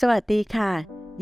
สวัสดีค่ะ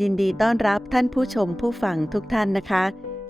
ยินดีต้อนรับท่านผู้ชมผู้ฟังทุกท่านนะคะ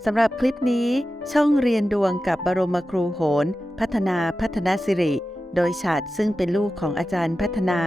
สำหรับคลิปนี้ช่องเรียนดวงกับบรมครูโหน พัฒนาพัฒนาสิริ โดยฉัดซึ่งเป็นลูกของอาจารย์พัฒนา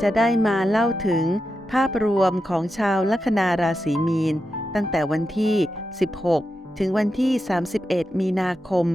จะได้มาเล่าถึงภาพรวมของชาวลัคนาราศีมีน ตั้งแต่วันที่ 16 ถึงวันที่ 31 มีนาคม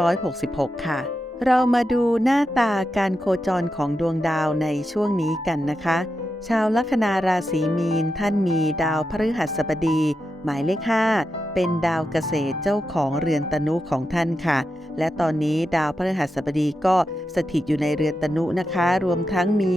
2566 ค่ะ เรามาดูหน้าตาการโคจรของดวงดาวในช่วงนี้กันนะคะ ชาวลัคนาราศีมีนท่านมีดาวพฤหัสบดี หมายเลข 5 เป็นดาวเกษตรเจ้าของเรือนตนุของท่านค่ะ และตอนนี้ดาวพฤหัสบดีก็สถิตอยู่ในเรือนตนุนะคะ รวมทั้งมี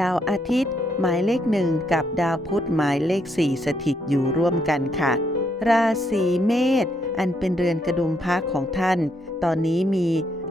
ดาวอาทิตย์ หมายเลขหนึ่งกับดาวพุธหมายเลข 4 สถิตอยู่ร่วมกันค่ะ ราศีเมษอันเป็นเรือนกระดุมพักของท่าน ตอนนี้มี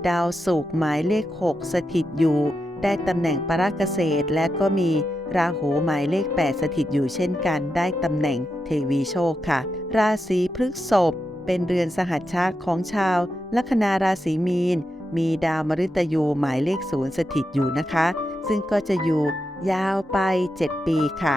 ดาวศุกร์หมายเลข 6 สถิตอยู่ ได้ตำแหน่งปราเกษตรและก็มี ราหูหมายเลข 8 สถิตอยู่เช่นกันได้ตำแหน่งเทวีโชคค่ะ ราศีพฤษภเป็นเรือนสหัชชะของชาว ลัคนาราศีมีน มีดาวมฤตยูหมายเลขศูนย์สถิตอยู่นะคะ ซึ่งก็จะอยู่ยาวไป 7 ปีค่ะ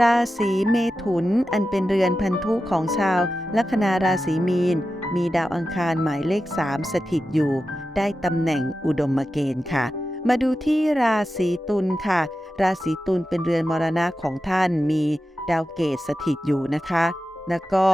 ราศีเมถุนอันเป็นเรือนพันธุของชาว ลัคนาราศีมีน มีดาวอังคารหมายเลข 3 สถิตอยู่ ได้ตำแหน่งอุดมเกณฑ์ค่ะ มาดูที่ราศีตุลค่ะ ราศีตุลเป็นเรือนมรณะของท่านมีดาวเกตสถิตอยู่นะคะ แล้วก็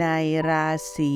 ในราศี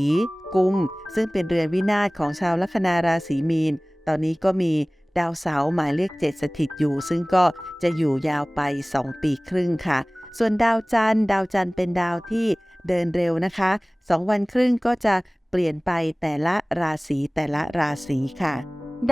กุม ซึ่งเป็นเรือนวินาศของชาวลัคนาราศีมีน ตอนนี้ก็มีดาวเสาร์หมายเลข7สถิตอยู่ ซึ่งก็จะอยู่ยาวไป 2 ปีครึ่งค่ะ ส่วนดาวจันทร์ดาวจันทร์เป็นดาวที่เดินเร็วนะคะ 2 วันครึ่งก็จะเปลี่ยนไปแต่ละราศีแต่ละราศีค่ะ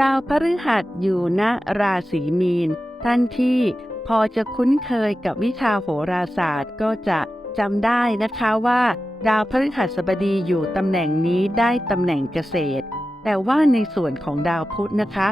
ดาวพฤหัสอยู่ณราศีมีน ท่านที่พอจะคุ้นเคยกับวิชาโหราศาสตร์ก็จะจำได้นะคะว่า ดาวพฤหัสบดีอยู่ตำแหน่งนี้ได้ตำแหน่งเกษตร แต่ว่าในส่วนของดาวพุธนะคะ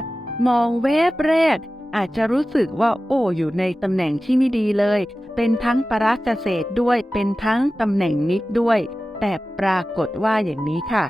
มองเวบแรก อาจจะรู้สึกว่าโอ้อยู่ในตำแหน่งที่ไม่ดีเลย เป็นทั้งปราเกษตรด้วยเป็นทั้งตำแหน่งนิดด้วย แต่ปรากฏว่าอย่างนี้ค่ะ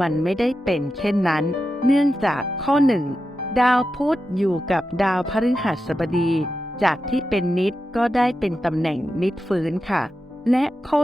มันไม่ได้เป็นเช่นนั้น เนื่องจากข้อหนึ่ง ดาวพุธอยู่กับดาวพฤหัสบดี จากที่เป็นนิดก็ได้เป็นตำแหน่งนิดฟื้นค่ะ และข้อ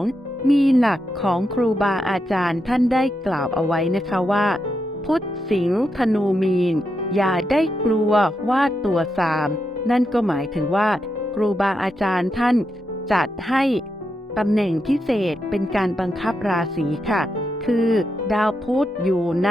2 มีหลักของครูบาอาจารย์ท่านได้กล่าวเอาไว้นะคะว่า พุทธสิงห์ธนูมีน อย่าได้กลัวว่าตัวสามนั่นก็หมายถึงว่า ครูบาอาจารย์ท่านจัดให้ตำแหน่งพิเศษเป็นการบังคับราศีค่ะ คือ ดาวพุธอยู่ณ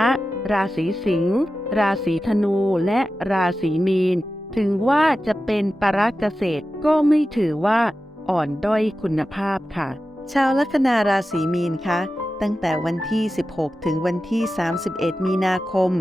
ราศีสิงห์ราศีธนูและราศีมีน ถึงว่าจะเป็นปราเกษตรก็ไม่ถือว่าอ่อนด้อยคุณภาพค่ะ ชาวลัคนาราศีมีนคะตั้งแต่วันที่ 16 ถึงวันที่ 31 มีนาคม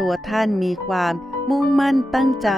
ตัวท่านมีความมุ่งมั่นตั้งใจ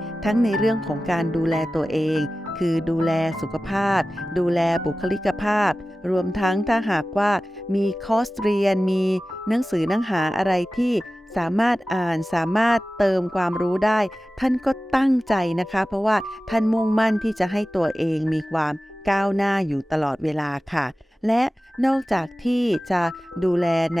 ทั้งในเรื่องของการดูแลตัวเอง คือดูแลสุขภาพ ดูแลบุคลิกภาพ รวมทั้งถ้าหากว่ามีคอร์สเรียนมีหนังสือหนังหาอะไรที่ สามารถอ่านสามารถเติมความรู้ได้ ท่านก็ตั้งใจนะคะ เพราะว่าท่านมุ่งมั่นที่จะให้ตัวเองมีความก้าวหน้าอยู่ตลอดเวลาค่ะ และนอกจากที่จะดูแลใน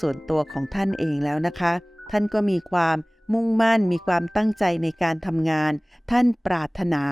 ส่วนตัวของท่านเองแล้วนะคะ ท่านก็มีความมุ่งมั่นมีความตั้งใจในการทำงาน ท่านปรารถนา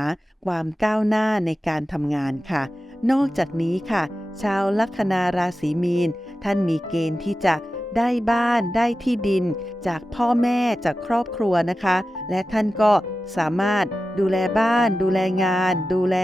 ความก้าวหน้าในการทำงานค่ะ นอกจากนี้ค่ะ ชาวลัคนาราศีมีน ท่านมีเกณฑ์ที่จะ ได้บ้านได้ที่ดิน จากพ่อแม่จากครอบครัวนะคะ และท่านก็สามารถดูแลบ้าน ดูแลงาน ดูแล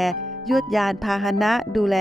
ยวดยานพาหนะ ดูแล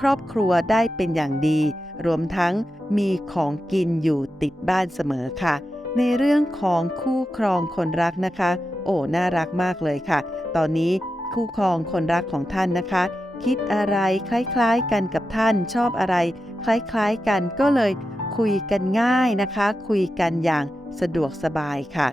ครอบครัวได้เป็นอย่างดี รวมทั้งมีของกินอยู่ติดบ้านเสมอค่ะ ในเรื่องของคู่ครองคนรักนะคะ โอ้น่ารักมากเลยค่ะ ตอนนี้คู่ครองคนรักของท่านนะคะ คิดอะไรคล้ายๆกันกับท่านชอบอะไร คล้ายๆกันก็เลย คุยกันง่ายนะคะ คุยกันอย่างสะดวกสบายค่ะ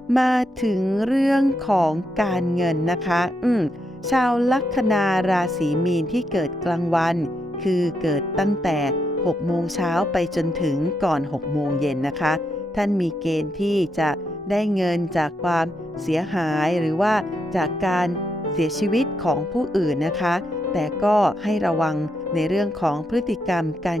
มาถึงเรื่องของการเงินนะคะ อืมชาวลัคนาราศีมีนที่เกิดกลางวัน คือเกิดตั้งแต่6โมงเช้าไปจนถึงก่อน6โมงเย็นนะคะ ท่านมีเกณฑ์ที่จะได้เงินจากความเสียหายหรือว่าจากการเสียชีวิตของผู้อื่นนะคะ แต่ก็ให้ระวังในเรื่องของพฤติกรรมการ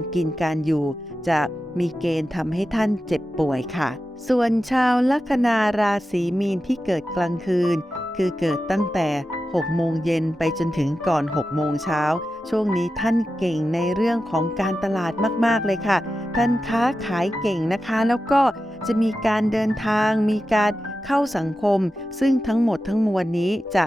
กินการอยู่ จะ มีเกณฑ์ทำให้ท่านเจ็บป่วยค่ะ ส่วนชาวลัคนาราศีมีนที่เกิดกลางคืน คือเกิดตั้งแต่ 6 โมงเย็นไปจนถึงก่อน 6 โมงเช้า ช่วงนี้ท่านเก่งในเรื่องของการตลาดมาก ๆ เลยค่ะ ท่านค้าขายเก่งนะคะ แล้วก็จะมีการเดินทาง มีการเข้าสังคม ซึ่งทั้งหมดทั้งมวลนี้จะ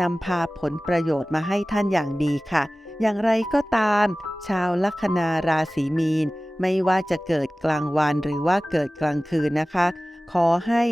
นำพาผลประโยชน์มาให้ท่านอย่างดีค่ะ อย่างไรก็ตาม ชาวลัคนาราศีมีน ไม่ว่าจะเกิดกลางวันหรือว่าเกิดกลางคืนนะคะ ขอให้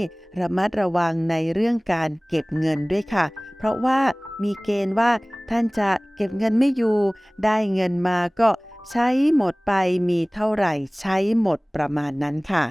ระมัดระวังในเรื่องการเก็บเงินด้วยค่ะ เพราะว่ามีเกณฑ์ว่าท่านจะเก็บเงินไม่อยู่ ได้เงินมาก็ใช้หมดไปมีเท่าไหร่ใช้หมดประมาณนั้นค่ะ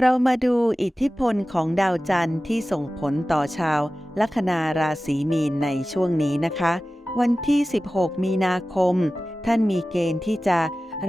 เรามาดูอิทธิพลของดาวจันทร์ที่ส่งผลต่อชาว ลัคนาราศีมีนในช่วงนี้นะคะ วันที่ 16 มีนาคม ท่านมีเกณฑ์ที่จะ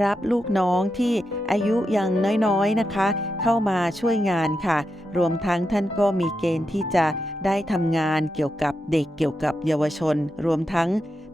รับลูกน้องที่อายุยังน้อยๆนะคะ เข้ามาช่วยงานค่ะ รวมทั้งท่านก็มีเกณฑ์ที่จะได้ทำงานเกี่ยวกับเด็กเกี่ยวกับเยาวชน รวมทั้ง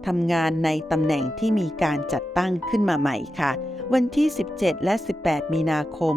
ทำงานในตำแหน่งที่มีการจัดตั้งขึ้นมาใหม่ค่ะ วันที่ 17 และ 18 มีนาคม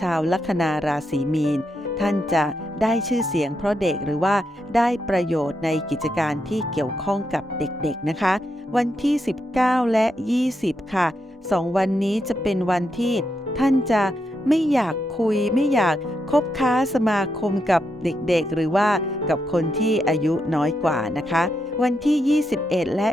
ชาวลัคนาราศีมีน ท่านจะได้ชื่อเสียงเพราะเด็กหรือว่าได้ประโยชน์ในกิจการที่เกี่ยวข้องกับเด็กๆนะคะ วันที่ 19 และ 20 ค่ะ สองวันนี้จะเป็นวันที่ท่านจะไม่อยากคุยไม่อยากคบค้าสมาคมกับเด็กๆ หรือว่ากับคนที่อายุน้อยกว่านะคะ วันที่ 21 และ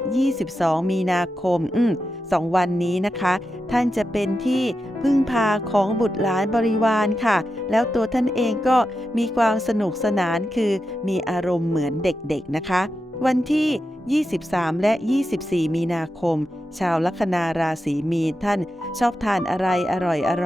22 มีนาคมอืมสองวันนี้นะคะ ท่านจะเป็นที่พึ่งพาของบุตรหลานบริวารค่ะ แล้วตัวท่านเองก็มีความสนุกสนานคือมีอารมณ์เหมือนเด็กๆนะคะ วันที่ 23 และ 24 มีนาคม ชาวลัคนาราศีมีนท่านชอบทานอะไรอ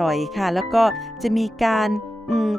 ร่อยๆค่ะ แล้วก็จะมีการ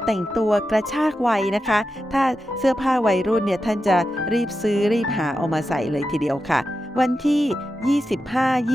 แต่งตัวกระชากวัยนะคะ ถ้าเสื้อผ้าวัยรุ่นเนี่ยท่านจะรีบซื้อรีบหาเอามาใส่เลยทีเดียวค่ะ วันที่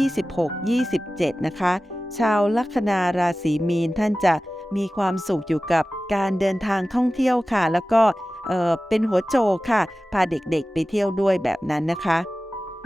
25 26 27 นะคะ ชาวลัคนาราศีมีนท่านจะมีความสุขอยู่กับการเดินทางท่องเที่ยวค่ะ แล้วก็เอ่อเป็นหัวโจกค่ะ พาเด็กๆไปเที่ยวด้วยแบบนั้นนะคะ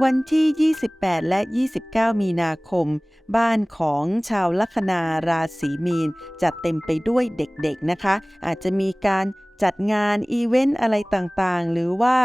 วันที่ 28 และ 29 มีนาคม บ้านของชาวลัคนาราศีมีนจัดเต็มไปด้วยเด็กๆนะคะ อาจจะมีการจัดงานอีเวนต์อะไรต่างๆ หรือว่า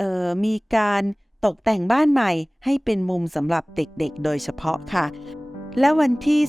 ออมีการตกแต่งบ้านใหม่ให้เป็นมุมสำหรับเด็กๆ โดยเฉพาะค่ะ และวันที่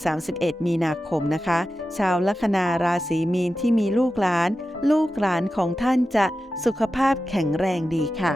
30-31 มีนาคมนะคะ ชาวลัคนาราศีมีนที่มีลูกหลาน ลูกหลานของท่านจะสุขภาพแข็งแรงดีค่ะ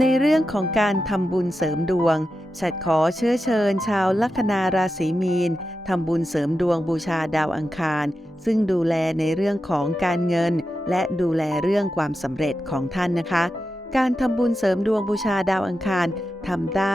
ในเรื่องของการทำบุญเสริมดวง ฉัดขอเชื้อเชิญ ชาวลัคนาราศีมีนทำบุญเสริมดวงบูชาดาวอังคาร ซึ่งดูแลในเรื่องของการเงิน และดูแลเรื่องความสำเร็จของท่านนะคะ การทำบุญเสริมดวงบูชาดาวอังคารทำได้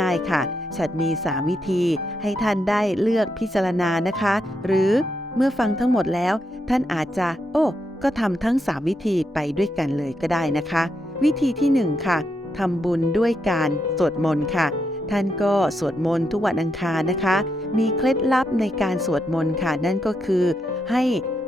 ง่าย ๆ ค่ะ ฉัดมี 3 วิธี ให้ท่านได้เลือกพิจารณานะคะ หรือเมื่อฟังทั้งหมดแล้ว ท่านอาจจะ โอ้ ก็ทำทั้ง 3 วิธีไปด้วยกันเลยก็ได้นะคะ วิธีที่ 1 ค่ะ ทำบุญด้วยการสวดมนต์ค่ะ ท่านก็สวดมนต์ทุกวันอังคารนะคะ มีเคล็ดลับในการสวดมนต์ค่ะ นั่นก็คือ ให้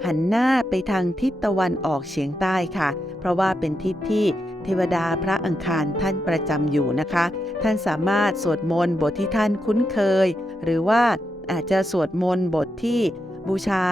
หันหน้าไปทางทิศตะวันออกเฉียงใต้ค่ะ เพราะว่าเป็นทิศที่เทวดาพระอังคารท่านประจำอยู่นะคะ ท่านสามารถสวดมนต์บทที่ท่านคุ้นเคย หรือว่าอาจจะสวดมนต์บทที่บูชา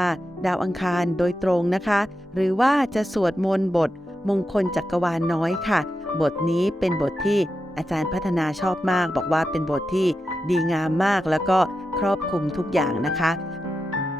ดาวอังคารโดยตรงนะคะ หรือว่าจะสวดมนต์บทมงคลจักรวาลน้อยค่ะ บทนี้เป็นบทที่อาจารย์พัฒนาชอบมาก บอกว่าเป็นบทที่ดีงามมากแล้วก็ครอบคลุมทุกอย่างนะคะ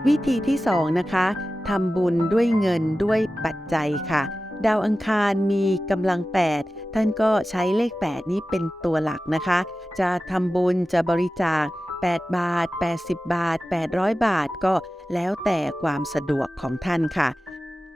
วิธีที่สองนะคะทำบุญด้วยเงินด้วยปัจจัยค่ะ ดาวอังคารมีกำลัง 8 ท่านก็ใช้เลข 8 นี้เป็นตัวหลักนะคะ จะทำบุญจะบริจาค 8 บาท 80 บาท 800 บาทก็แล้วแต่ความสะดวกของท่านค่ะ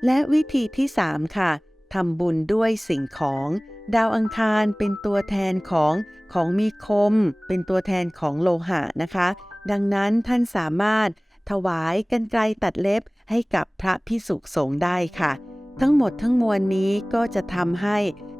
และวิธีที่ 3 ค่ะ ทำบุญด้วยสิ่งของ ดาวอังคารเป็นตัวแทนของของมีคม เป็นตัวแทนของโลหะนะคะ ดังนั้นท่านสามารถถวายกันไกลตัดเล็บให้กับพระพิสุสงฆ์ได้ค่ะ ทั้งหมดทั้งมวลนี้ก็จะทำให้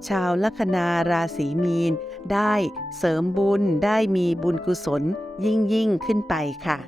ชาวลัคนาราศีมีน ได้เสริมบุญได้มีบุญกุศลยิ่งยิ่งขึ้นไปค่ะ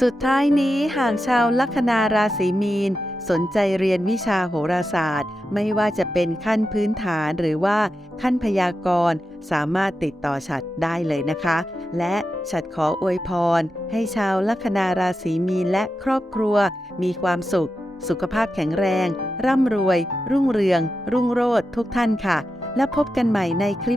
สุดท้ายนี้หากชาวลัคนาราศีมีน สนใจเรียนวิชาโหราศาสตร์ ไม่ว่าจะเป็นขั้นพื้นฐานหรือว่าขั้นพยากรณ์ สามารถติดต่อฉัดได้เลยนะคะ และฉัดขออวยพร ให้ชาวลัคนาราศีมีนและครอบครัว มีความสุข สุขภาพแข็งแรง ร่ำรวย รุ่งเรือง รุ่งโรจน์ทุกท่านค่ะ และพบกันใหม่ในคลิ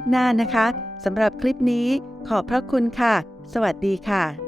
ปหน้านะคะสำหรับคลิปนี้ขอบพระคุณค่ะ สวัสดีค่ะ